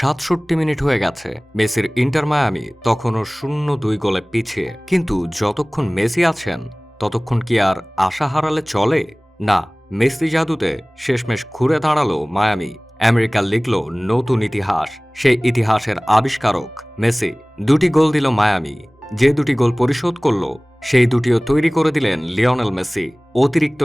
সাতষট্টি মিনিট হয়ে গেছে। মেসির ইন্টার মায়ামি তখনও শূন্য দুই গোলে পিছিয়ে। কিন্তু যতক্ষণ মেসি আছেন, ততক্ষণ কি আর আশা হারালে চলে? না, মেসি জাদুতে শেষমেশ ঘুরে দাঁড়াল মায়ামি। আমেরিকা লিখল নতুন ইতিহাস। সেই ইতিহাসের আবিষ্কারক মেসি। দুটি গোল দিল মায়ামি। যে দুটি গোল পরিশোধ করল সেই দুটিও তৈরি করে দিলেন লিওনেল মেসি। অতিরিক্ত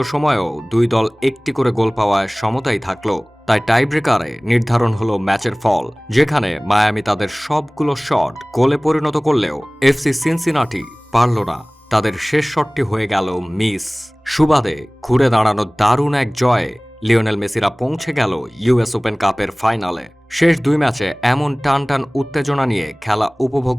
সময়েও দুই দল একটি করে গোল পাওয়ায় সমতাই থাকল। তাই টাইব্রেকারে নির্ধারণ হলো ম্যাচের ফল, যেখানে মায়ামি তাদের সবগুলো শট গোলে পরিণত করলেও এফসি সিনসিনাটি পারল না। তাদের শেষ শটটি হয়ে গেল মিস। সুবাদে ঘুরে দাঁড়ানো দারুণ এক জয়ে লিওনেল মেসিরা পৌঁছে গেল ইউএস ওপেন কাপের ফাইনালে। শেষ দুই ম্যাচে এমন টান টান উত্তেজনা নিয়ে খেলা উপভোগ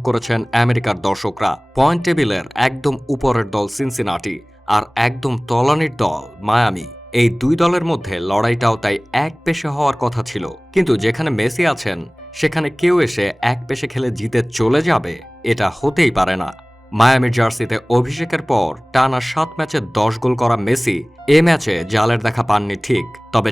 করেছেন আমেরিকার দর্শকরা। পয়েন্ট টেবিলের একদম উপরের দল সিনসিনাটি আর একদম তলানির দল মায়ামি। এই দুই দলের মধ্যে লড়াইটাও তাই এক পেশে হওয়ার কথা ছিল। কিন্তু যেখানে মেসি আছেন, সেখানে কেউ এসে এক পেশে খেলে জিতে চলে যাবে, এটা হতেই পারে না। মায়ামির জার্সিতে অভিষেকের পর টানা সাত ম্যাচে দশ গোল করা মেসি, এ ম্যাচে জালের দেখা পাননি ঠিক, তবে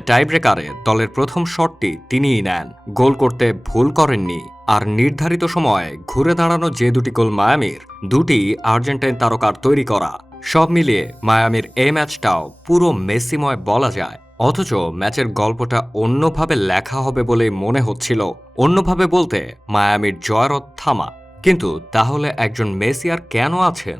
টাইব্রেকারে দলের প্রথম শটটি তিনিই নেন। গোল করতে ভুল করেননি, আর নির্ধারিত সময়ে ঘুরে দাঁড়ানো যে দুটি গোল মায়ামির, দুটি আর্জেন্টাইন তারকার তৈরি করা। সব মিলিয়ে মায়ামির এই ম্যাচটাও পুরো মেসিময় বলা যায়। অথচ ম্যাচের গল্পটা অন্যভাবে লেখা হবে বলেই মনে হচ্ছিল। অন্যভাবে বলতে মায়ামির জয়রথ থামা। কিন্তু তাহলে একজন মেসি আর কেন আছেন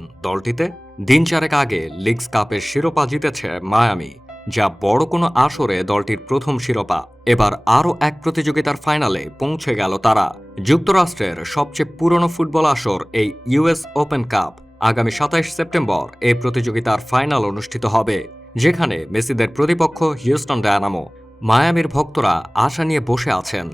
দলটিতে? দিন চারেক আগে লিগস কাপের শিরোপা জিতেছে মায়ামি, যা বড় কোনো আসরে দলটির প্রথম শিরোপা। এবার আরও এক প্রতিযোগিতার ফাইনালে পৌঁছে গেল তারা। যুক্তরাষ্ট্রের সবচেয়ে পুরনো ফুটবল আসর এই ইউএস ওপেন কাপ আগামী সাতাইশ সেপ্টেম্বর এই প্রতিযোগিতার ফাইনাল অনুষ্ঠিত হবে, যেখানে মেসিদের প্রতিপক্ষ হিউস্টন ডায়ানামো। মায়ামির ভক্তরা আশা নিয়ে বসে আছেন,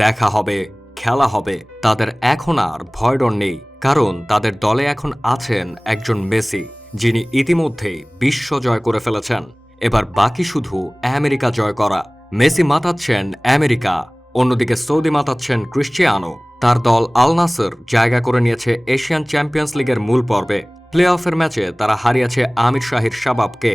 দেখা হবে। খেলা হবে, তাদের এখন আর ভয়ডর নেই, কারণ তাদের দলে এখন আছেন একজন মেসি, যিনি ইতিমধ্যেই বিশ্ব জয় করে ফেলেছেন। এবার বাকি শুধু আমেরিকা জয় করা। মেসি মাতাচ্ছেন আমেরিকা, অন্যদিকে সৌদি মাতাচ্ছেন ক্রিশ্চিয়ানো। তার দল আল নাসর জায়গা করে নিয়েছে এশিয়ান চ্যাম্পিয়ন্স লিগের মূল পর্বে। প্লে অফের ম্যাচে তারা হারিয়েছে আমির শাহির শাবাবকে।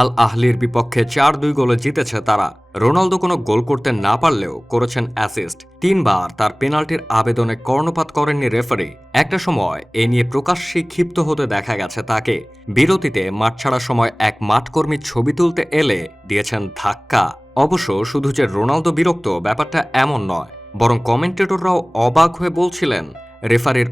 আল আহলির বিপক্ষে চার দুই গোলে জিতেছে তারা। রোনালদো কোনো গোল করতে না পারলেও করেছেন অ্যাসিস্ট তিনবার তার পেনাল্টির আবেদনে কর্ণপাত করেননি রেফারি। একটা সময় এ নিয়ে প্রকাশ্যে ক্ষিপ্ত হতে দেখা গেছে তাকে। বিরতিতে মাঠ ছাড়ার সময় এক মাঠকর্মী ছবি তুলতে এলে দিয়েছেন ধাক্কা। অবশ্য শুধু যে রোনালদো বিরক্ত, ব্যাপারটা এমন নয়। বরং কমেন্টেটররাও অবাক হয়ে বলছিলেন, রেফারির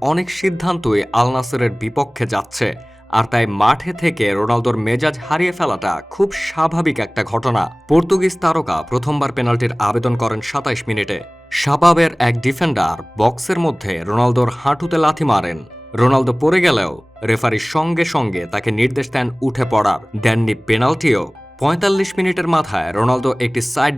অনেক সিদ্ধান্তই আল নাসেরের বিপক্ষে যাচ্ছে। আর তাই মাঠে থেকে রোনালদোর মেজাজ হারিয়ে ফেলাটা খুব স্বাভাবিক একটা ঘটনা। পর্তুগিজ তারকা প্রথমবার পেনাল্টির আবেদন করেন সাতাইশ মিনিটে। শাবাবের এক ডিফেন্ডার বক্সের মধ্যে রোনালদোর হাঁটুতে লাথি মারেন। রোনালদো পড়ে গেলেও রেফারির সঙ্গে সঙ্গে তাকে নির্দেশ দেন উঠে পড়ার। দেননি পেনাল্টিও। পঁয়তাল্লিশ মিনিটের মাথায় রোনালদো একটি সাইড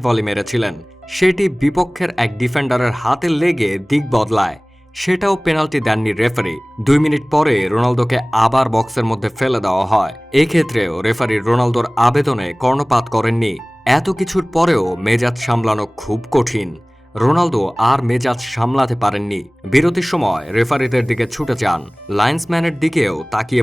ভলি মেরেছিলেন। সেটি বিপক্ষের এক ডিফেন্ডারের হাতে লেগে দিক বদলায়। সেটাও পেনাল্টি দেননি রেফারি। দুই মিনিট পরে রোনালদোকে আবার বক্সের মধ্যে ফেলে দেওয়া হয়। এক্ষেত্রেও রেফারি রোনালদোর আবেদনে কর্ণপাত করেননি। এত কিছুর পরেও মেজাজ সামলানো খুব কঠিন। রোনালদো আর মেজাজ সামলাতে পারেননি। বিরতির সময় রেফারিদের দিকে ছুটে যান। লাইন্সম্যানের দিকেও তাকিয়ে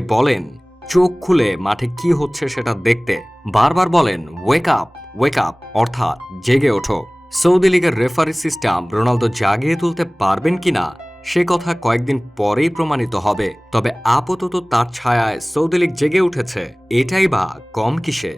বলেন, চোখ খুলে মাঠে কি হচ্ছে সেটা দেখতে। বারবার বলেন ওয়েক আপ ওয়েক আপ অর্থাৎ, জেগে ওঠো। সৌদি লীগের রেফারি সিস্টেম রোনালদো জাগিয়ে তুলতে পারবেন কিনা? সে কথা কয়েকদিন পরেই প্রমাণিত হবে, তবে আপাতত তার ছায়ায় সৌদি লীগ জেগে উঠেছে। এটাই বা কম কিসে?